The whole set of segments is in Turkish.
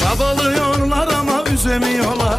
Çabalıyorlar ama üzemiyorlar.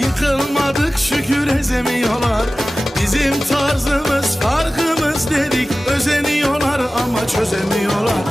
Yıkılmadık şükür ezemiyorlar. Bizim tarzımız farkımız dedik. Özeniyorlar ama çözemiyorlar.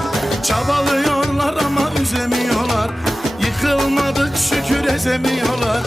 Çabalıyorlar ama üzemiyorlar. Yıkılmadık şükür ezemiyorlar.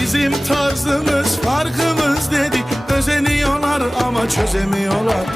Bizim tarzımız farkımız dedik. Özeniyorlar ama çözemiyorlar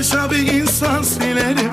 Yanlışa bir insan silerim.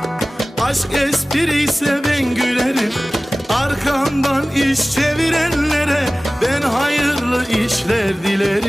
Aşk espri ise ben gülerim. Arkamdan iş çevirenlere Ben hayırlı işler dilerim